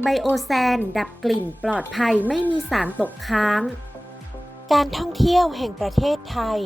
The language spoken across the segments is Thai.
TPI Biosan ดับกลิ่นปลอดภัยไม่มีสารตกค้าง การท่องเที่ยวแห่งประเทศไทย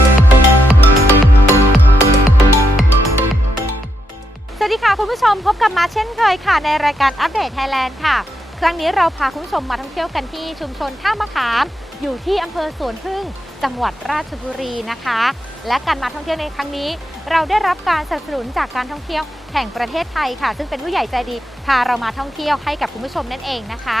สวัสดีค่ะ คุณผู้ชมพบกับมาเช่นเคยค่ะ ในรายการอัปเดตไทยแลนด์ค่ะ ครั้งนี้เราพาคุณผู้ชมมาท่องเที่ยวกันที่ชุมชนท่ามะขาม อยู่ที่อำเภอสวนพึ่ง จังหวัดราชบุรีนะคะ และการมาท่องเที่ยวในครั้งนี้ เราได้รับการสนับสนุนจากการท่องเที่ยวแห่งประเทศไทยค่ะ ซึ่งเป็นผู้ใหญ่ใจดีพาเรามาท่องเที่ยวให้กับคุณผู้ชมนั่นเองนะคะ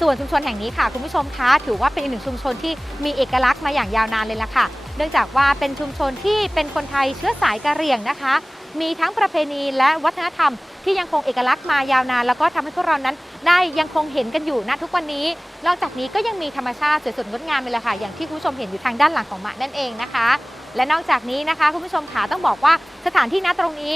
ส่วนชุมชนแห่งนี้ค่ะคุณผู้ชมคะถือว่าเป็นอีกหนึ่งชุมชนที่มีเอกลักษณ์มาอย่างยาวนานเลยล่ะค่ะ เนื่องจากว่าเป็นชุมชนที่เป็นคนไทยเชื้อสายกะเหรี่ยงนะคะ มีทั้งประเพณีและวัฒนธรรมที่ยังคงเอกลักษณ์มายาวนาน แล้วก็ทำให้พวกเรานั้นได้ยังคงเห็นกันอยู่ณทุกวันนี้ นอกจากนี้ก็ยังมีธรรมชาติสวยสดงดงามเลยล่ะค่ะอย่างที่คุณผู้ชมเห็นอยู่ทางด้านหลังของหมานั่นเองนะคะ และนอกจากนี้นะคะคุณผู้ชมขาต้องบอกว่าสถานที่ณตรงนี้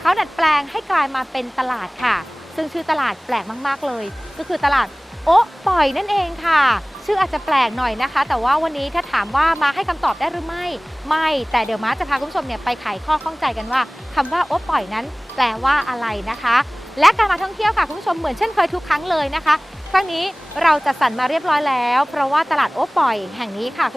เขาดัดแปลงให้กลายมาเป็นตลาดค่ะ ซึ่งชื่อตลาดแปลกมาก ๆ เลย ก็คือตลาดโอ๊ะปล่อยนั่นเองค่ะ ชื่ออาจจะแปลกหน่อยนะคะ แต่ว่าวันนี้ถ้าถามว่ามาให้คำตอบได้หรือไม่ ไม่ แต่เดี๋ยวม้าจะพาคุณผู้ชมเนี่ยไปไขข้อข้องใจกันว่าคำว่าโอ๊ะปล่อยนั้น แปลว่าอะไรนะคะ และการมาท่องเที่ยวค่ะคุณผู้ชมเหมือนเช่นเคยทุกครั้งเลยนะคะครั้งนี้เราจะสั่นมาเรียบร้อยแล้ว เพราะว่าตลาดโอ๊ะปล่อยแห่งนี้ค่ะคุ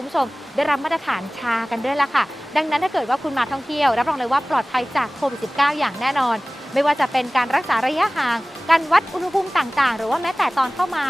ณผู้ชมได้รับมาตรฐานชากันด้วยละค่ะ ดังนั้นถ้าเกิดว่าคุณมาท่องเที่ยว รับรองเลยว่าปลอดภัยจากโควิด -19 อย่างแน่นอน ไม่ว่าจะเป็นการรักษาระยะห่าง การวัดอุณหภูมิต่างๆ หรือว่าแม้แต่ตอนเข้ามา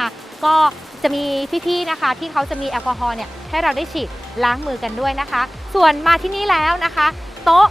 ก็จะมีพี่ๆนะคะ ที่เขาจะมีแอลกอฮอล์เนี่ยให้เราได้ฉีดล้างมือกันด้วยนะคะ ส่วนมาที่นี่แล้วนะคะ โต๊ะ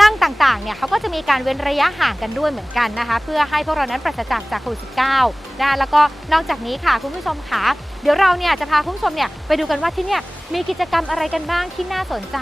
นั่งต่างๆ เนี่ยเขาก็จะมีการเว้นระยะห่างกันด้วยเหมือนกันนะคะ เพื่อให้พวกเรานั้นปราศจากจากโควิด -19 นะคะแล้วก็นอกจากนี้ค่ะคุณผู้ชมค่ะเดี๋ยวเราเนี่ยจะพาคุณผู้ชมเนี่ยไปดูกันว่าที่เนี่ยมีกิจกรรมอะไรกันบ้างที่น่าสนใจ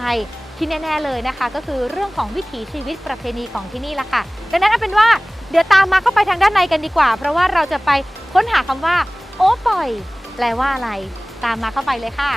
ที่แน่ๆเลยนะคะ ก็คือเรื่องของวิถีชีวิตประเพณีของที่นี่ละค่ะ ดังนั้นเอาเป็นว่าเดี๋ยวตามมาเข้าไปทางด้านในกันดีกว่า เพราะว่าเราจะไปค้นหาคำว่า โอ้ปล่อย แปลว่าอะไร ตามมาเข้าไปเลยค่ะ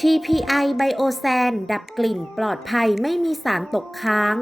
TPI Biosan ดับกลิ่นปลอดภัยไม่มีสารตกค้าง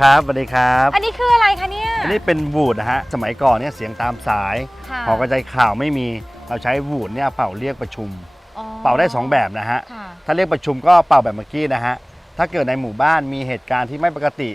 ครับสวัสดีครับ อันนี้คืออะไรคะเนี่ย อันนี้เป็นวูดนะฮะ สมัยก่อนเนี่ยเสียงตามสายค่ะหอกระจายข่าวไม่มี เราใช้วูดเนี่ยเป่าเรียกประชุม อ๋อเป่าได้2แบบนะฮะ ค่ะถ้าเรียกประชุมก็เป่าแบบเมื่อกี้นะฮะ ถ้าเกิดในหมู่บ้านมีเหตุการณ์ที่ไม่ปกติ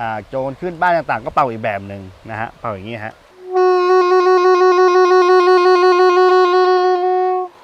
อ่าโจรขึ้นบ้านต่างๆ ก็เป่าอีกแบบหนึ่งนะฮะ เป่าอย่างนี้ฮะ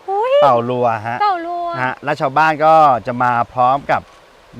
อุ้ยเป่ารัวฮะ เป่ารัวนะฮะ แล้วชาวบ้านก็จะมาพร้อมกับ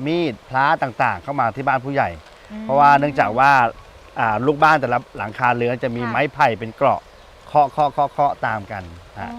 มีดพระต่างๆ เข้ามาที่บ้านผู้ใหญ่อืม เพราะว่าเนื่องจากว่าอ่าลูกบ้านแต่ละหลังคาเรือนจะมีค่ะ ไม้ไผ่เป็นเกราะเคาะเคาะเคาะเคาะตามกันอ๋อฮะ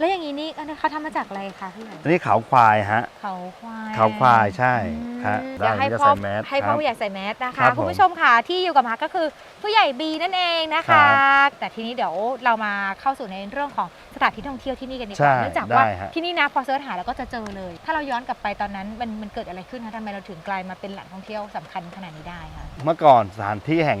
แล้วอย่างนี้นี่อันนี้เขาทำมาจากอะไรคะพี่ใหญ่อันนี้เขาควายฮะ เขาควายเขาควายใช่อืมฮะเดี๋ยวให้ได้พ่อจะใส่แมสให้พ่อครับ ผู้ใหญ่ใส่แมสนะครัคะบผมคุณผู้ชมค่ะที่อยู่กับมาก็คือผู้ใหญ่บีนั่นเองนะครั คะบแต่ทีนี้เดี๋ยวเรามาเข้าสู่ในเรื่องของสถานที่ท่องเที่ยวที่นี่กันดีกใช่ว่าเนื่องจากว่าได้ฮะ ที่นี่นะพอเสิร์ชหาแล้วก็จะเจอเลย ถ้าเราย้อนกลับไปตอนนั้นมันมันเกิดอะไรขึ้นคะทำไมเราถึงกลายมาเป็นแหล่งท่องเที่ยวสำคัญขนาดนี้ได้คะ เมื่อก่อนสถานที่แห่ง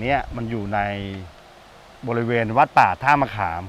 เนี้ยมันอยู่ใน บริเวณวัดป่าท่ามะขาม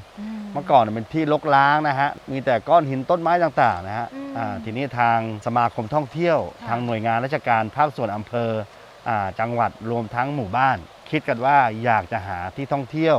เมื่อก่อนเป็นที่รกร้างนะฮะ มีแต่ก้อนหินต้นไม้ต่างๆนะฮะอืมอ่าทีนี้ทางสมาคมท่องเที่ยวค่ะทางหน่วยงานราชการภาคส่วนอำเภออ่าจังหวัดรวมทั้งหมู่บ้าน คิดกันว่าอยากจะหาที่ท่องเที่ยว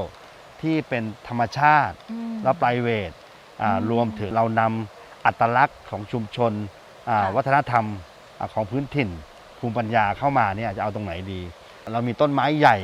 ที่เป็นธรรมชาติอืมและ p r i v a t อ่าอืมรวมถึงเรานำอัตลักษณ์ของชุมชนอ่าค่ะวัฒนธรรมอ่าของพื้นถิ่นภูมิปัญญาเข้ามาเนี่ยจะเอาตรงไหนดี เรามีต้นไม้ใหญ่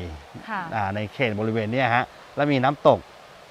ค่ะอ่าในเขตบริเวณเนี้ฮะแล้วมีน้ำตก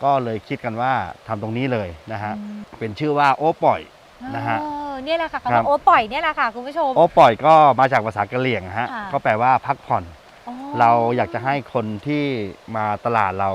ก็เลยคิดกันว่าทำตรงนี้เลยนะฮะอืมเป็นชื่อว่าโอปล่อยนะฮะเออเนี่ยแหละค่ะครัคำว่าบโอ้ปล่อยเนี่ยแหละค่ะคุณผู้ชมโอปล่อยก็มาจากภาษากะเหรี่ยงฮะค่ะก็แปลว่าพักผ่อนอ๋อเราอยากจะให้คนที่มาตลาดเรา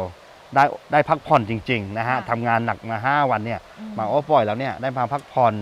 ได้ได้พักผ่อนจริงๆนะฮะค่ะทำงานหนักมา 5 วันเนี่ยอืมาโอปล่อยแล้วเนี่ยได้มาพักผ่อน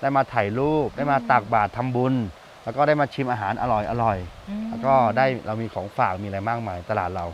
ได้มาถ่ายรูปได้มาอืมตักบาตรทำบุญ แล้วก็ได้มาชิมอาหารอร่อยอร่อยอืมแล้วก็ได้เรามีของฝากมีอะไรมากมายตลาดเรา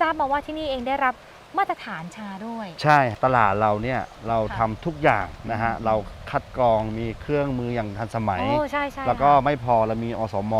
ทราบมาว่าที่นี่เองได้รับมาตรฐานชาด้วย ใช่ตลาดเราเนี่ยเราค่ะทำทุกอย่างนะฮะเราคัดกรองมีเครื่องมืออย่างทันสมัยโอ้ใช่ใช่แล้วก็ค่ะไม่พอเรามีอสม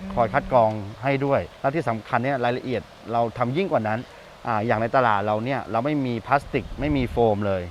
อืมคอยคัดกรองให้ด้วย แล้วที่สำคัญเนี่ยรายละเอียดเราทำยิ่งกว่านั้นอาอย่างในตลาดเราเนี่ยเราไม่มีพลาสติกไม่มีโฟมเลย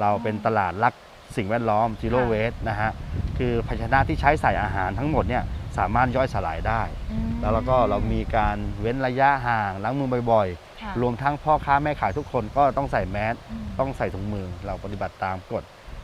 เราเป็นตลาดรัก สิ่งแวดล้อม zero ค่ะ waste นะฮะคือภาชนะที่ใช้ใส่อาหารทั้งหมดเนี่ยสามารถย่อยสลายได้ อืมแล้วเราก็เรามีการเว้นระยะห่างล้างมือบ่อยค่ะๆ รวมทั้งพ่อค้าแม่ขายทุกคนก็ต้องใส่แมสมต้องใส่ถุงมือเราปฏิบัติตามกฎ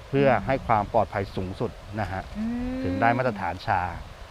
เพื่อให้ความปลอดภัยสูงสุดนะฮะอืมถึงได้มาตรฐานชา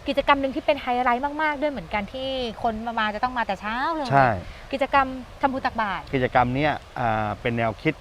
กิจกรรมหนึ่งที่เป็นไฮไลท์มาก ๆ ด้วยเหมือนกันที่คนมามาจะต้องมาแต่เช้าเลยใช่ กิจกรรมทำบุญตักบาตร กิจกรรมเนี้ยอ่าเป็นแนวคิด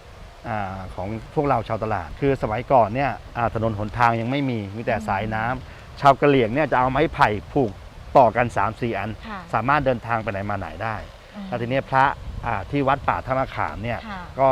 อาของพวกเราชาวตลาด คือสมัยก่อนเนี่ยอ่าถนนหนทางยังไม่มีมีแต่สายน้ำชาวกะเหรี่ยงเนี่ยจะเอาไม้ไผ่ผูกต่อกัน3-4อันค่ะสามารถเดินทางไปไหนมาไหนได้อืมแล้วทีเนี้ยพระอ่าที่วัดป่าท่ามะขามเนี่ยค่ะก็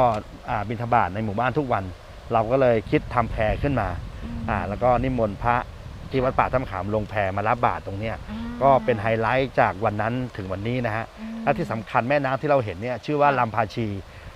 อ่าบิณฑบาตในหมู่บ้านทุกวัน เราก็เลยคิดทำแพรขึ้นมาอ่าแล้วก็นิมนต์พระที่วัดป่าท่ามะขามลงแพรมารับบาตรตรงเนี้ยอ่าก็เป็นไฮไลท์จากวันนั้นถึงวันนี้นะฮะอืมและที่สำคัญแม่น้ำที่เราเห็นเนี่ยชื่อว่าค่ะลำพาชี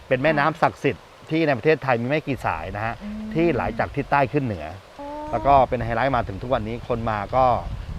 เป็นแม่น้ำศักดิ์สิทธิ์ ที่ในประเทศไทยมีไม่กี่สายนะฮะอืมที่ไหลจากทิศใต้ขึ้นเหนือโอ้แล้วก็เป็นไฮไลท์มาถึงทุกวันนี้คนมาก็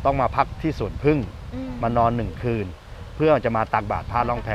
ต้องมาพักที่สวนพึ่งอืมานอนหนึ่งคืน เพื่อจะมาตักบาตรพระล่องแพ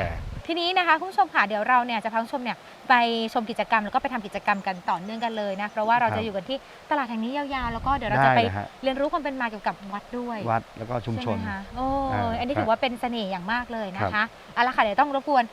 ทีนี้นะคะคุณผู้ชมค่ะเดี๋ยวเราเนี่ยจะพาคุณผู้ชมเนี่ยไปชมกิจกรรมแล้วก็ไปทำกิจกรรมกันต่อเนื่องกันเลยนะเพราะว่าเราครัจะบอยู่กันที่ตลาดแห่งนี้ยาวๆ แล้วก็เดี๋ยวเราได้จะไปนะฮะเรียนรู้ความเป็นมาเกี่ยวกับวัดด้วยวัดแล้วก็ชุมชนใไหคะโอ้อ่าอันนี้ครับถือว่าเป็นเสน่ห์อย่างมากเลยนะครัคะบเอาละค่ะเดี๋ยวต้องรบกวน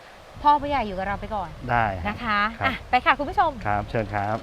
พ่อผู้ใหญ่อยู่กับเราไปก่อนได้ฮะนะคะครับอะไปค่ะคุณผู้ชม ครับเชิญครับ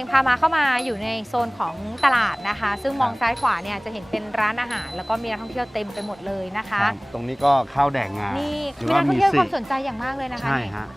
องพามาเข้ามาอยู่ในโซนของตลาดนะคะ ซึ่งมองครับซ้ายขวาเนี่ยจะเห็นเป็นร้านอาหาร แล้วก็มีนักท่องเที่ยวเต็มไปหมดเลยนะคะครับตรงนี้ก็ข้าวแดกงานี่หรือมีว่านักท่องเที่ยวสิความสนใจอย่างมากเลยนะคะใช่เนี่ยฮะ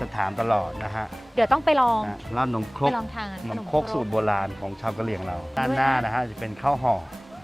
จะถามตลอดนะฮะเดี๋ยวต้องไปลองนะร้านขนมครไปกลองทานขนมครกสูตรโบราณของชาวกะเหรี่ยงเรา ด้านหน้านะฮะจะเป็นข้าวห่อ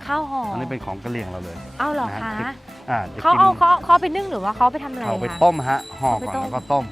ข้าวห่ออัอันนี้เป็นของกะเหรี่ยงเราเลยเอ้าเหรอนะคะฮะอ่าจะเขากินเอาเขาเขาเอาไปนึ่งหรือว่าเขาเอาไปทำอะไรเอาไปคะ ต้มฮะห่อเอาไปก่อนต้ม แล้วก็ต้ม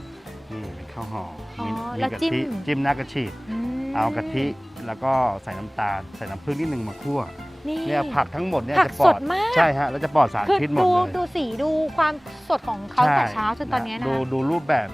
นี่เป็น ข้าวห่ออ๋อมีมีแล้วกะจิ้มทิจิ้มหน้ากระชีด มเอากะทิแล้วก็ใส่น้ำตาล ใส่น้ำผึ้งนิดนึงมาคั่วนี่ เนี่ยผักทั้งหมดเนี่ยผักจะปลอสดดมาก ใช่ฮะแล้วจะปลอดสารคือพิษหมดดูเลยดูสีดูความสดของเขาใช่แต่เช้าจนตอนเนี้ยนะดูดูรูปแบบ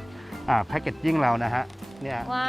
อ่าแพคเกจจิ้งเรานะฮะเนี่ยว้า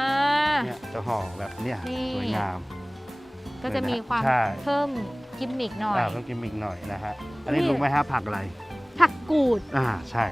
เนี่ยจะห่อแบบเนี่ยนี่ สวยงาม ก็จะมีความใช่ เพิ่มกิมมิกหน่อย อ่าต้องกินอีกหน่อยนะฮะอันนี้นี่ รู้ไหมฮะผักอะไรผักกูดอ่าใช่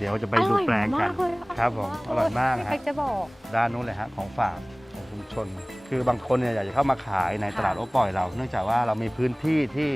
เดี๋ยวจะไปอดูร่อยแปลงกัมานกเลยครับผมอร่อยมากพี่ฮะเป๊กจะบอก ด้านนู้นเลยฮะของฝากของชุมชน คือบางคนเนี่ยอยากจะเข้ามาขายในค่ะ ตลาดโอปล่อยเรา เนื่องจากว่าเรามีพื้นที่ที่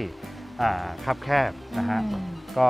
อ่าคับแคบนะฮะ อืมก็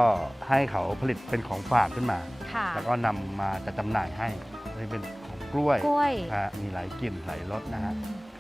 ให้เขาผลิตเป็นของฝากขึ้นมา ค่ะแล้วก็นำมาจัดจำหน่ายให้นี่เป็นของกล้วยกล้วยฮะมีหลายกลิ่นหลายรสนะฮะ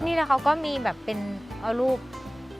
นี่แล้วเขาก็มีแบบเป็นเอารูป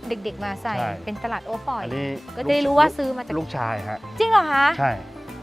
เด็กๆมาใส่ใช่ เป็นตลาดโอปอย อันนี้ก็จะได้รู้ว่าซื้อมาจาก ลูกชายฮะ จริงเหรอคะ ใช่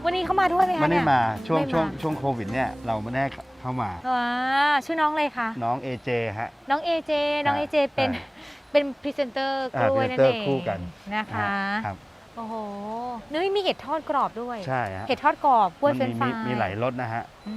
วันนี้เขามาด้วยไหมคะไม่ได้เนี่ย มาช่วงไม่มา ช่วงช่วงโควิดเนี่ยเราไม่ได้เข้ามา ว้าชื่อน้องเลยคะน้องเอเจฮะ น้องเอเจน้องเออ่าเจเป็นอ่าเป็นพรีเซนเตอร์กอ่าล้วยนั่นพรีเอเซนเตอร์งคู่กัน นะคะครับโอ้โหเนื้อมีเห็ดทอดกรอบด้วย ใช่ฮะเห็ดทอดกรอบกล้วยมัเฟรนมีช์ฟรายมีหลายรสนะฮะ อื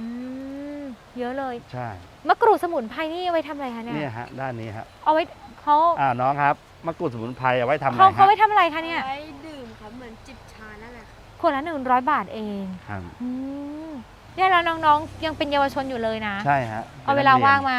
มเยอะเลยใช่มะกรูดสมุนไพรนี่เอาไว้ทำอะไรคะเนี่ยเนี่ยฮะด้านนี้ฮะเอาไว้เขาอ่าน้องครับมะกรูดสมุนไพรเอาไว้ทำอะไรเขาเขาฮะไว้ทำอะไรคะเนี่ย ไว้ ครับคนละหนึ่งร้อยบาทเองครับอืมเนี่ยแล้วน้องๆยังเป็นเยาวชนอยู่เลยนะ ใช่ฮะเอาเวลาว่างมา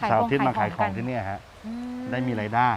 ขายเสาขร์องอาทิตย์มาขายของกันที่เนี่ยฮะอืได้มีรายได้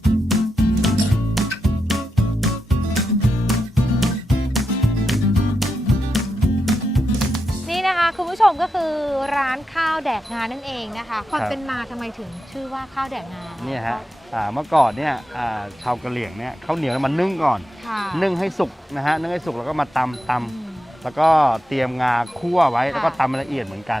ร้านข้าวแดกงานั่นเองนะคะความครับเป็นมาทำไมถึงชื่อว่าข้าวแดกงาเนี่ยฮะอ่าเมื่อก่อนเนี่ยอ่าชาวกะเหรี่ยงเนี่ยข้าวเหนียวมันนึ่งก่อนค่ะนึ่งให้สุกนะฮะนึ่งให้สุกแล้วก็มาตำตำอืมแล้วก็เตรียมงาคั่วไว้ค่ะแล้วก็ตำให้ละเอียดเหมือนกัน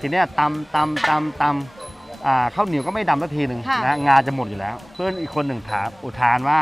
ทีเนี้ยตำตำตำตำอ่าข้าวเหนียวก็ไม่ดำสักทีหนึ่งค่ะนะฮะงาจะหมดอยู่แล้ว เพื่อนอีกคนหนึ่งถามอุทานว่า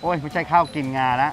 โอ้ยไม่ใช่ข้าวกินงาแล้ว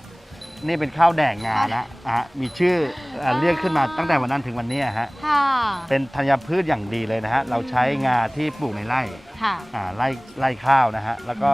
นี่เป็นข้าวแดกงาแล้วอะมีชื่ออ่าเรียกขึ้นมาตั้งแต่วันนั้นถึงวันเนี้ยฮะ ค่ะ เป็นธัญพืชอย่างดีเลยนะฮะ เราใช้งาที่ปลูกในไร่ค่ะ อ่าไร่ไร่ข้าวนะฮะ แล้วก็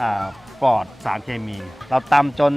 อ่าปลอดสารเคมี เราตำจน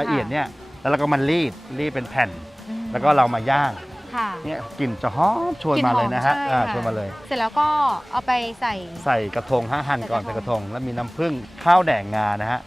ละเอียดเนี่ย แล้วเราก็มันรีดรีดเป็นแผ่น อืมแล้วก็เรามาย่าง ค่ะ เนี่ยกลิ่นจะหอมชวนกลิ่นมาหอมเลยนะฮะใช่อ่าค่ะ ชวนมาเลย เสร็จแล้วก็เอาไปใส่ ใส่กระทงฮะหั่นก่อนใส่ใส่กกระระททงงแล้วมีน้ำผึ้งข้าวแดงงานะฮะ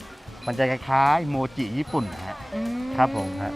มันจะคล้ายๆโมจิญี่ปุ่นนะฮะ อืมครับผมฮะ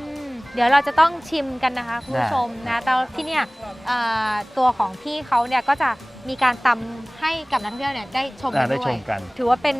เดี๋ยวเราจะต้องชิมกันนะคะคุณผู้ได้ชมนะแต่ที่เนี่ยเอ่อตัวของพี่เขาเนี่ยก็จะมีการตำให้กับนักท่องเที่ยวเนี่ยได้ชมอ่ากันได้ด้ชวยมกัน ถือว่าเป็น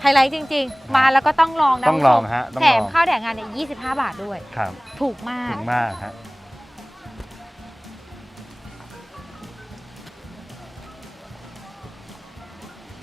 ไฮไลท์จริง ๆ มาแล้วก็ต้องลองนะต้องคุณลผู้อชงมฮะต้องแถลมองข้าวแดกงานเนี่ย25 บาทด้วย ครับถูกมาก ถึงมากฮะ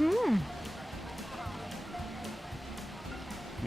อืม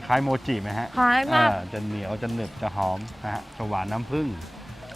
คล้ายโมจิไหมฮะคล้ายมากอ่าจะเหนียวจะหนึบจะหอมนะฮะจะหวานน้ำผึ้ง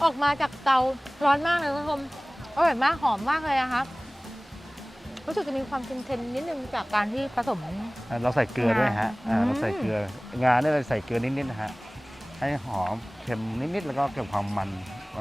ออกมาจากเตาร้อนมากเลยคุณผู้ชมอร่อยมากหอมมากเลยนะคะรู้สึกจะมีความเค็มๆนิดนึงจากการที่ผสม อ่าเราใส่เกลือด้วยฮะอ่าอืม เราใส่เกลืองาเนี่ยเราใส่เกลือนิดๆนะฮะให้หอมเค็มนิดๆแล้วก็เก็บความมัน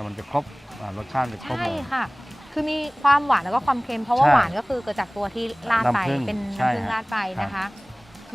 มันจะครบอ่ารสชาติจะครบใช่เลย ค่ะ คือมีความหวานแล้วก็ความเค็มเพราะว่าใช่หวานก็คือเกิดจากตัวที่ราดไปน้ำผึ้งเป็นใช่น้ำผึ้งฮะราดไปนะคะ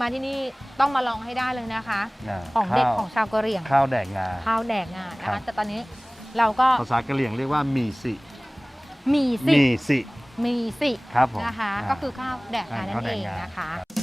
มาที่นี่ต้องมาลองให้ได้เลยนะคะาของเด็ดข้าวของชาวกะเหรี่ยง ข้าวแดกงา ข้าวแดกงานะครัคะบ แต่ตอนนี้เราก็ภาษากะเหรี่ยงเรียกว่ามีสิมีสิมีสิมีสิครับผมนะคะาก็คือข้าวแดกงานั่ข้าวนแดเอกงงานะคะรับกา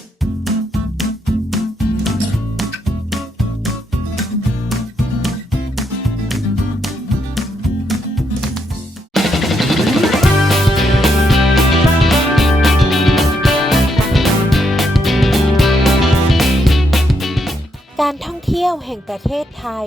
ยวแห่งประเทศไทย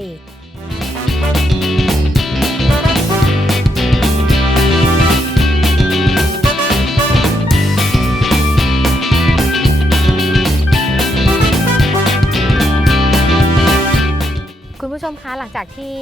คุณผู้ชมคะหลังจากที่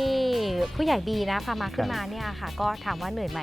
ผู้ใหญ่บีนะพามาขึ้นมาเนี่ยค่ะ ก็ถามว่าเหนื่อยไหม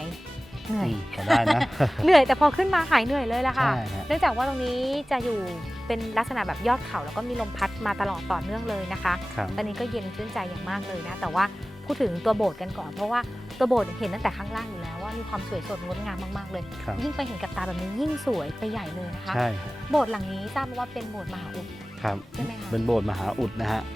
เหนื่อยอืมก็ได้นะ เหนื่อยแต่พอขึ้นมาหายเหนื่อยเลยละค่ะ ใช่ฮะ เนื่องจากว่าตรงนี้จะอยู่เป็นลักษณะแบบยอดเขาแล้วก็มีลมพัดมาตลอดต่อเนื่องเลยนะคะ ครับ ตอนนี้ก็เย็นชื่นใจอย่างมากเลยนะ แต่ว่าพูดถึงตัวโบสถ์กันก่อน เพราะว่าตัวโบสถ์เห็นตั้งแต่ข้างล่างอยู่แล้วว่ามีความสวยสดงดงามมากๆเลย ครับ ยิ่งไปเห็นกับตาแบบนี้ยิ่งสวยไปใหญ่เลยนะคะ ใช่ฮะโบสถ์หลังนี้ทราบมาว่าเป็นโบสถ์มหาอุด ครับ ใช่ไหมคะ เป็นโบสถ์มหาอุดนะฮะ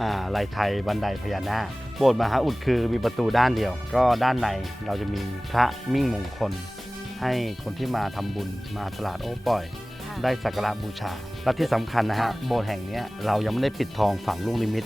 อ่าลายไทยบันไดพญานาค โบสถ์มหาอุดคือมีประตูด้านเดียว ก็ด้านในเราจะมีพระมิ่งมงคล ให้คนที่มาทำบุญมาตลาดโอ้ปล่อย ค่ะ ได้สักการะบูชา และที่สำคัญนะฮะ ค่ะ โบสถ์แห่งเนี้ยเรายังไม่ได้ปิดทองฝังลูกนิมิต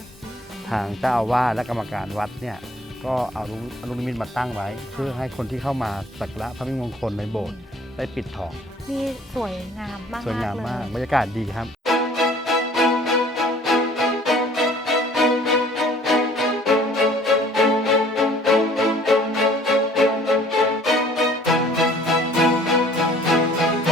ทางเจ้าอาวาสและกรรมการวัดเนี่ยก็เอาลูกลูกนิมิตมาตั้งไว้ เพื่อให้คนที่เข้ามาสักการะพระมิ่งมงคลในโบสถ์ได้ปิดทอง นี่สวยงามมากสวยงามเลยมากบรรยากาศดีครับ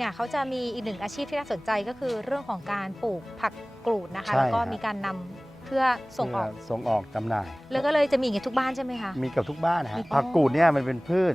นะคะชุมชนเนี่ยเขาจะมีอีกหนึ่งอาชีพที่น่าสนใจก็คือเรื่องของการปลูกผักกรูดนะคะ ใช่แล้วก็ครับ มีการนำเพื่อส่งออก เพื่ส่งออกจำหน่าย แล้วก็เลยจะมีอย่างนี้ทุกบ้านใช่ไหมคะ มีกับทุกบ้านนะฮะมี ผักกูดเนี่ยมันเป็นพืช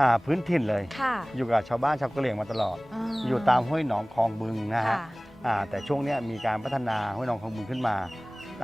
อ่าพื้นถิ่นเลย ค่ะอยู่กับชาวบ้านชาวกะเหรี่ยงมาตลอดาอยู่ตามห้วยหนองคลองบึงนะฮะ ค่ะอ่าแต่ช่วงเนี้ยมีการพัฒนาห้วยหนองคลองบุญขึ้นมา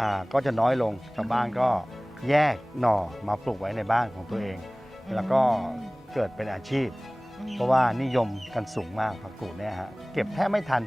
อ่าก็จะน้อยลงชาวบ้านก็แยกหน่อมาปลูกไว้ในบ้านของตัวเอง แล้วก็เกิดเป็นอาชีพ เพราะว่านิยมกันสูงมากผักกูดเนี่ยฮะเก็บแทบไม่ทัน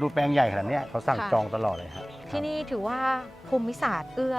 ดูแปลงใหญ่ขนาดเนี้ยเขาสั่งค่ะจองตลอดเลยฮะที่นี่ถือว่าภูมิศาสตร์เอื้อ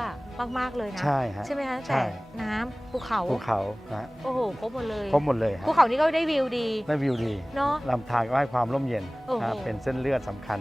มาก ๆ เลยนะ ใช่ฮะใช่ไหมคะใช่แต่น้ำภูเขาภูเขานะฮะโอ้โหครบหมดเลยครบหมดเลยฮะภูเขานี่ก็ได้วิวดีได้วิวดีเนาะลำธารก็ให้ความร่มเย็นโอ้โหนะเป็นเส้นเลือดสำคัญ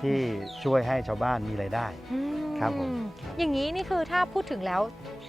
ที่ช่วยให้ชาวบ้านมีรายได้อืมครับผมอย่างนี้นี่คือถ้าพูดถึงแล้ว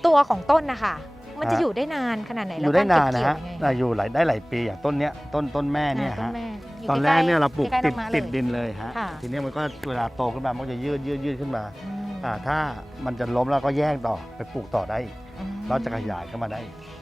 ตัวของต้นนะคะ มันจะฮะอยู่ได้นานขนาดไหนอแล้วยู่ได้กรนานเก็บนะเกี่ยวฮะยังไงอ่าอยู่หลายได้หลายปีอย่างต้นเนี้ยต้นต้นแม่เนี่ยอ่าต้ฮะนแม่ยู่ตอนแรกเนี่ยเราปลูกใล้ติดๆน้องม้าติดเลย ดินเลยฮะ ค่ะ ทีนี้มันก็เวลาโตขึ้นมา มันก็จะยืดยืดยืดขึ้นมาอืมอ่าถ้ามันจะล้มแล้วก็แยกต่อไปปลูกต่อได้อีกอืมเราจะขยายเข้ามาได้อีกอืม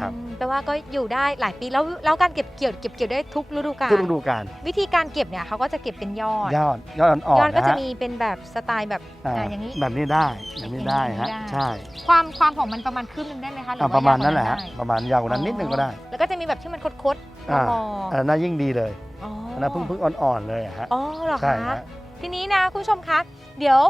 ครับ แปลว่าก็อยู่ได้หลายปีแล้วแล้วการเก็บเกี่ยวเก็บเกี่ยวได้ทุกฤดูกาลทุกฤดูกาลวิธีการเก็บเนี่ยเขาก็จะเก็บเป็นยอด ยอดยอดอ่อนยอดๆก็นะจะฮะมีเป็นแบบสไตล์แบบอ่าอ่าอย่างนี้ แบบนี้ได้แบบนี้ได้ฮะอย่างนี้ได้ ใช่ความความของมันประมาณครึ่งหนึงได้ไหมคะหรืออ่าว่าประมาณยกกว่นั้นแหละฮะได้ประมาณยาวกว่านั้นนิดนึงก็ได้แล้วก็จะมีแบบที่มันคดๆอ่างออันนั้นยิ่งดีเลยๆอ๋ออันนั้นเพิ่งเพิ่งอ่อนๆเลยอะฮะอ๋อเหรอใช่คะ ฮะ ทีนี้นะคุณผู้ชมคะ เดี๋ยว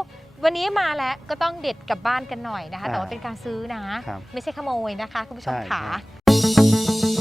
วันนี้มาแล้วก็ต้องเด็ดกลับบ้านกันหน่อยนะคะอ่าแต่ว่าเป็นการซื้อนะ ครับไม่ใช่ขโมยนะคะ คุณผู้ชมใช่ขาใช่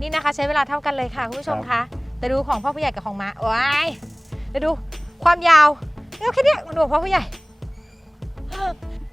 นี่นะคะใช้เวลาเท่ากันเลยค่ะ คุณผู้ชมคะแต่ดูของพ่อผู้ใหญ่กับของม้าว้ายแต่ดูความยาวเอาแค่เนี้ยดูของพ่อผู้ใหญ่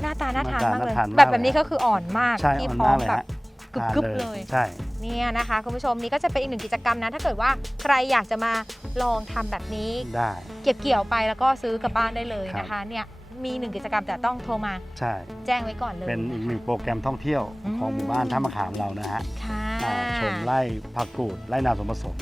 หน้าตาน่าทานมากเลย น่าทานมากแบบแบบเลยนี้ก็คืออ่อนมากใช่ที่อ่อนพร้อมามกเลยแบบฮะ กึบทานกึบเลย ใช่เนี่ยนะคะคุณผู้ชมนี่ก็จะเป็นอีกหนึ่งกิจกรรมนะ ถ้าเกิดว่าใครอยากจะมาลองทำแบบนี้ได้ เก็บเกี่ยวไปแล้วก็ซื้อกลับบ้านได้เลยครับนะคะเนี่ยมีหนึ่งกิจกรรมแต่ต้องโทรมา ใช่ แจ้งไว้ก่อนเลย เป็นอีกหนึ่งโปรแกรมท่องเที่ยวอืมของหมู่บ้านท่ามะขามเรานะฮะค่ะอ่าชมไร่ผักกูดไร่นาสมผสม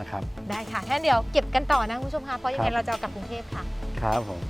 นะครับ ได้ค่ะถ้าเดี๋ยวเก็บกันต่อนะคุณผู้ชมคะเพราะยังไงครับเราจะเอากลับกรุงเทพค่ะ ครับผม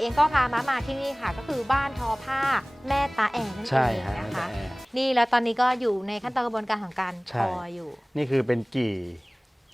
เองก็พามามาที่นี่ค่ะ ก็คือบ้านทอผ้าแม่ตาแอนนั่นใช่เองฮะนะคะแม่นี่แล้วตอนนี้ก็อยู่ในขั้นตอนกระบวนการของการใช่ทออยู่นี่คือเป็นกี่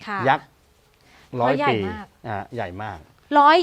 ค่ะ ยักษ์ร้อยแล้วใหญ่ปีมาก อ่าใหญ่มาก ร้อย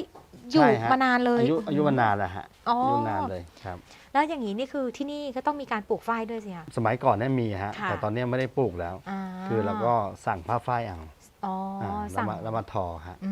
อยู่ใช่ฮะ มานานเลยอายุอายุมานานแล้วฮะอ๋อออายุนานเลยครับ แล้วอย่างนี้นี่คือที่นี่ก็ต้องมีการปลูกฝ้ายด้วยสิคะ สมัยก่อนเนี่ยมีฮะ ค่ะ แต่ตอนนี้ไม่ได้ปลูกแล้วาคือเราก็สั่งผ้าฝ้ายเอาอ๋ออ่าแล้วสั่งมาแล้วมาทอฮะ อื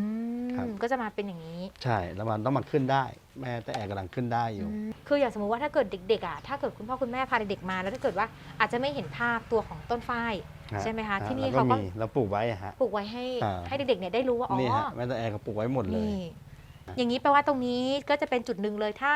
ครับมก็จะมาเป็นอย่างนี้ ใช่แล้วมันต้องมาขึ้นได้ แม่แต่แอร์กำลังขึ้นได้อยู่อืมคืออย่างสมมุติว่าถ้าเกิดเด็กๆอะถ้าเกิดคุณพ่อคุณแม่พาเด็กๆมา แล้วถ้าเกิดว่าอาจจะไม่เห็นภาพตัวของต้นฝ้ายฮะใช่ไหมคะอ่ที่นี่แล้วเขาก็มีเราปลูกไว้ฮะ ปลูกไว้ให้อ่า ให้เด็กๆเนี่ยได้รู้ว่าอ๋อนี่ฮะแม่แต่แอร์ก็ปลูกไว้หมดเลย นี่อย่างนี้แปลว่าตรงนี้ก็จะเป็นจุดหนึ่งเลยถ้า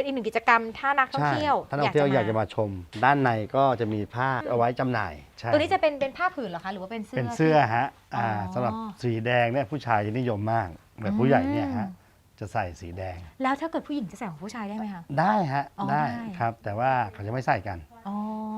เป็นอีกหนึ่งกิจกรรมถ้านักท่องใช่เที่ยวถ้านักท่องเที่ยวอยากจะมาชม ด้านในก็จะมีผ้าเอาไว้จำหน่ายใช่ตัวนี้จะเป็นเป็นผ้าผืนเหรอคะหรือว่าเป็นเสื้อ เป็นเสื้อฮะอ่าอ๋อสำหรับสีแดงเนี่ยผู้ชายจะนิยมมากแบบผู้ใหญ่เนี่ยฮะอืมจะใส่สีแดง แล้วถ้าเกิดผู้หญิงจะใส่ของผู้ชายได้ไหมคะ ได้ฮะอ๋อได้ได้ ครับ แต่ว่าเขาจะไม่ใส่กันอ๋อ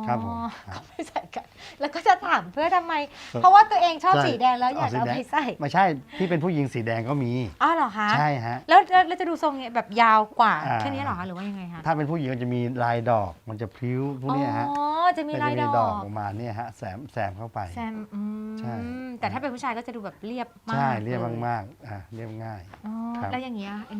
ครับผมเขาไม่ใส่กัน แล้วก็จะถามเพื่อทำไม เพราะว่าตัวเองชอบใช่สีแดงแล้วอยากเอาสีเอาแดงไปใส่ไม่ใช่ที่เป็นผู้หญิงสีแดงก็มีอ๋อเหรอคะใช่ฮะ แล้วแล้วแล้วจะดูทรงไงแบบยาวกว่าอ่า แค่นี้เหรอคะหรือว่ายังไงคะถ้าเป็นผู้หญิงก็จะมีลายดอก มันจะพลิ้วพวกเนี้ยฮะอ๋อจะมีแต่ลายจะดดออกกออกมาเนี่ยฮะแซมแซมเข้าไป แซมอืมใช่ แต่ถ้าเป็นผู้ชายก็จะดูแบบเรียบมากใช่เรียบลมากๆอะเรียบง่าย อ๋อครับ แล้วอย่างเงี้ยอัน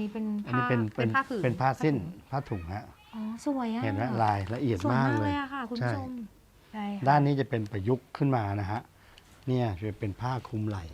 นี้เป็นอันผ้านี้เป็นเป็นผ้าผืนเป็นผ้าสิ้นถุงผ้าถุงฮะ อ๋อสวยอะเห็นไหมลายละเอียดสวยมากมากเลเลยย อะค่ะ คุณผู้ชมใช่ค่ะด้านนี้จะเป็นประยุกต์ขึ้นมานะฮะเนี่ยจะเป็นผ้าคลุมไหล่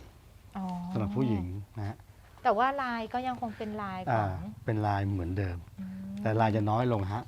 อ๋อสำหรับผู้หญิงนะฮะแต่ว่าลายก็ยังคงเป็นลายขอ่าองเป็นลายเหมือนเดิม อืมแต่ลายจะน้อยลงฮะ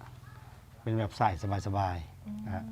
เป็นแบบใส่สบาย อืมฮะ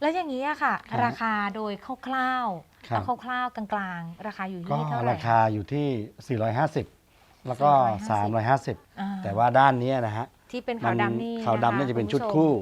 แล้วอย่างนี้อะค่ะ ครับราคาโดยคร่าวๆครับ เอาคร่าวๆกลางๆ ราคาอยู่ๆ ก็ที่เท่าไหร่ ราคาอยู่ที่ 450 แล้วก็350 อ่าแต่ว่าด้านเนี้ยนะฮะ ที่เป็นขาวดำนี่ขาวดำเนี่ยจะเป็นชุดคู่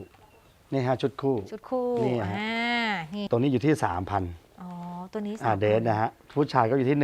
นี่ฮะชุดคู่ชุดคู่นี่ฮะอ่านี่ตัวนี้อยู่ที่3,000อ๋อตัวนี้อ่าสามเดสนะฮะผู้ชายก็อยู่ที่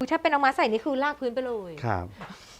อุ๊ยถ้าเป็นเอามาใส่นี่คือลากพื้นไปเลย1,000ครับ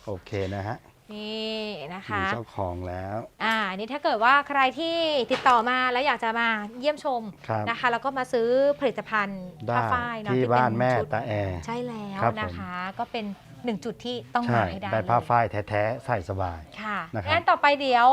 โอเคนะฮะนี่นะมีคะเจ้าของแล้ว อ่านี่ถ้าเกิดว่าใครที่ติดต่อมาแล้วอยากจะมาเยี่ยมชมครับนะคะ แล้วก็มาซื้อผลิตภัณฑ์ได้ผ้าฝ้ายเนาะที่เป็นบ้านแม่ชุดตาแอร์ใช่แล้วครับผมนะคะ ก็เป็น หนึ่งจุดที่ต้องใช่มาให้ได้ได้ผ้าเลยฝ้ายแท้ๆใส่สบาย ค่ะนะครับ งั้นต่อไปเดี๋ยว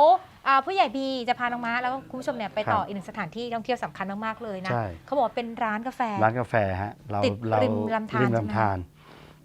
อ่าผู้ใหญ่บีจะพาน้องม้าแล้วก็คุณผู้ชมเนี่ยไปต่อครับอีกหนึ่งสถานที่ท่องเที่ยวสำคัญมากๆเลยนะ ใช่ เขาบอกว่าเป็นร้านกาแฟ ร้านกาแฟฮะเราติดเราริมลำธารริมใช่ไหม ลำธาร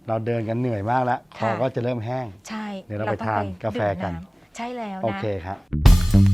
เราเดินกันเหนื่อยมากแล้วคอค่ะก็จะเริ่มแห้ง ใช่เดี๋ยวเราไปต้องทานกาแฟดื่มกันำใช่แล้วโอนะเคครับคุณ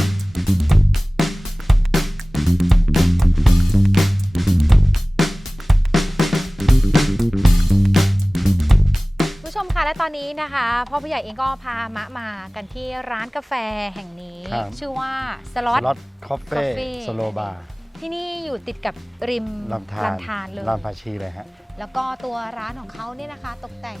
คะและตอนนี้นะคะพ่อผู้ใหญ่เองก็พามะมากันที่ร้านกาแฟแห่งนี้ ครับ ชื่อว่าสล็อต สล็อตคอฟเฟ่ Coffee สโลบาร์ที่นี่อยู่ติดกับริมลำธารลำธารเลยลำพาชีเลยฮะแล้วก็ตัวร้านของเขาเนี่ยนะคะ ตกแต่ง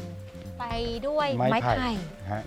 ไปด้วยไม้ไม้ไผ่ไผ่ฮะ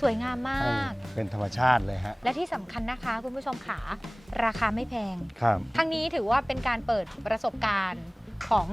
สวยงามมาให้กเป็นธรรมชาติเลยฮะและที่สำคัญนะคะ คุณผู้ชมขาราคาไม่แพง ครับทั้งนี้ถือว่าเป็นการเปิดประสบการณ์ของ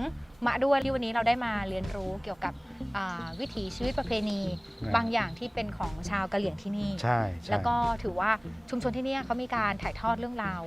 มะด้วยที่วันนี้เราได้มาเรียนรู้เกี่ยวกับอ่าวิถีชีวิตประเพณี นะบางอย่างที่เป็นของชาวกะเหรี่ยงที่นี่ ใช่ใช่ แล้วก็ถือว่าชุมชนที่เนี่ยเขามีการถ่ายทอดเรื่องราว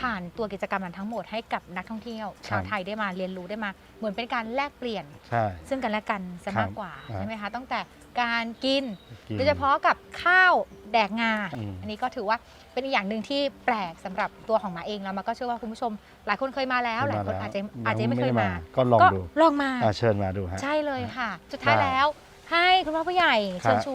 ผ่านตัวกิจกรรมนั้นทั้งหมดให้กับนักท่องเที่ยว ชาวไทยได้มาเรียนรู้ได้มา เหมือนเป็นการแลกเปลี่ยน ใช่ ซึ่งกันและกันซะครับมากกว่าครับ ใช่ไหมคะตั้งแต่การกินกิน โดยเฉพาะกับข้าวแดกงาอืม อันนี้ก็ถือว่า เป็นอีกอย่างหนึ่งที่แปลกสำหรับตัวของหมาเองแล้วมาก็เชื่อว่าคุณผู้ชม หลายคนเคยมาแล้ว หลายคนอาจจะอาจจะไม่เคยมา ก็ลองก็ดูลองมาอะเชิญมาดูฮะใช่เลยค่ะสุดท้ายได้แล้วให้คุณพ่อผู้ใหญ่ครัเชิบญช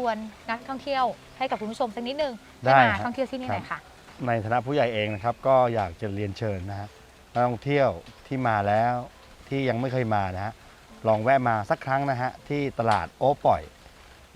วนนักท่องเที่ยวให้กับคุณผู้ชมสักนิดนึงได้ให้มาครับท่องเที่ยวที่นี่หน่อยค่ะ ในฐานะผู้ใหญ่เองนะครับก็อยากจะเรียนเชิญนะฮะนักท่องเที่ยวที่มาแล้วที่ยังไม่เคยมานะฮะลองแวะมาสักครั้งนะฮะที่ตลาดโอปล่อย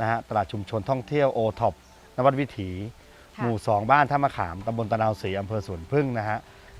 นะฮะตลาดชุมชนท่องเที่ยวโอท็อปนวัดวิถีค่ะ หมู่ 2 บ้านท่ามะขามตำบลตะนาวศรีอำเภอสวนพึ่งนะฮะ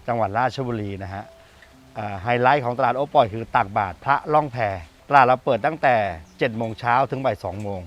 จังหวัดราชบุรีนะฮะอ่าไฮไลท์ของตลาดโอปล่อยคือตักบาทพระล่องแพตลาดเราเปิดตั้งแต่7โมงเช้าถึงบ่าย2โมง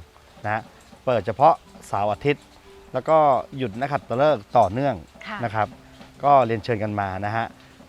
นะฮะเปิดเฉพาะเสาร์อาทิตย์ แล้วก็หยุดนักขัตฤกษ์ต่อเนื่องค่ะนะครับ ก็เรียนเชิญกันมานะฮะ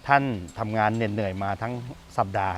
ท่านทำงานเหน็ดเหนื่อยมาทั้งสัปดาห์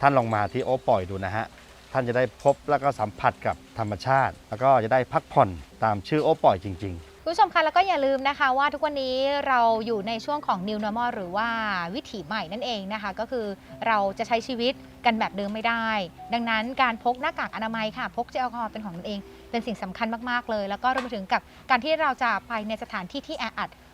ท่านลองมาที่โอปล่อยดูนะฮะท่านจะได้พบแล้วก็สัมผัสกับธรรมชาติ แล้วก็จะได้พักผ่อนตามชื่อโอปล่อยจริง ๆ คุณผู้ชมคะแล้วก็อย่าลืมนะคะว่าทุกวันนี้เราอยู่ในช่วงของ New Normal หรือว่าวิถีใหม่นั่นเองนะคะ ก็คือเราจะใช้ชีวิตกันแบบเดิมไม่ได้ ดังนั้นการพกหน้ากากอนามัยค่ะ พกเจลแอลกอฮอล์เป็นของตนเอง เป็นสิ่งสำคัญมากๆเลย แล้วก็รวมไปถึงกับการที่เราจะไปในสถานที่ที่แออัด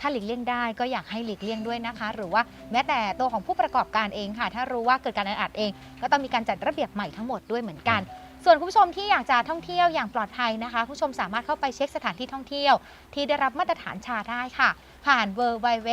ถ้าหลีกเลี่ยงได้ก็อยากให้หลีกเลี่ยงด้วยนะคะ หรือว่าแม้แต่ตัวของผู้ประกอบการเองค่ะ ถ้ารู้ว่าเกิดการแออัดเอง ก็ต้องมีการจัดระเบียบใหม่ทั้งหมดด้วยเหมือนกัน ส่วนคุณผู้ชมที่อยากจะท่องเที่ยวอย่างปลอดภัยนะคะคุณผู้ชมสามารถเข้าไปเช็คสถานที่ท่องเที่ยว ที่ได้รับมาตรฐานชาได้ค่ะ ผ่าน w w w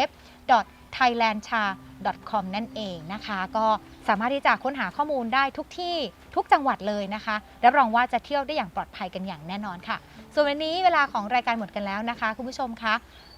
thailandcha.com นั่นเองนะคะ ก็สามารถที่จะค้นหาข้อมูลได้ทุกที่ทุกจังหวัดเลยนะคะรับรองว่าจะเที่ยวได้อย่างปลอดภัยกันอย่างแน่นอนค่ะ ส่วนวันนี้เวลาของรายการหมดกันแล้วนะคะ คุณผู้ชมคะ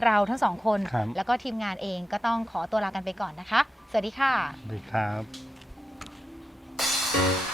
เราทั้งสองคนครับ แล้วก็ทีมงานเองก็ต้องขอตัวลากันไปก่อนนะคะ สวัสดีค่ะ สวัสดีครั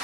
บ